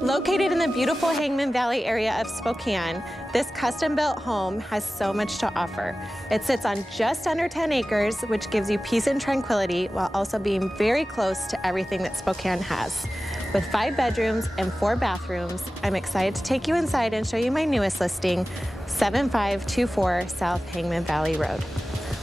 Located in the beautiful Hangman Valley area of Spokane, this custom-built home has so much to offer. It sits on just under 10 acres, which gives you peace and tranquility while also being very close to everything that Spokane has. With five bedrooms and four bathrooms, I'm excited to take you inside and show you my newest listing, 7524 South Hangman Valley Road.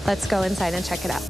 Let's go inside and check it out.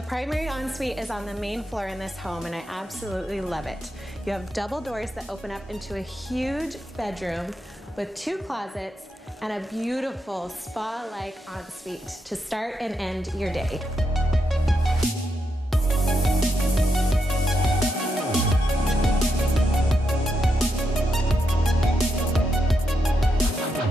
The primary ensuite is on the main floor in this home and I absolutely love it. You have double doors that open up into a huge bedroom with two closets and a beautiful spa-like ensuite to start and end your day.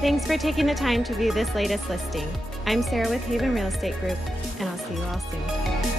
Thanks for taking the time to view this latest listing. I'm Sarah with Haven Real Estate Group, and I'll see you all soon.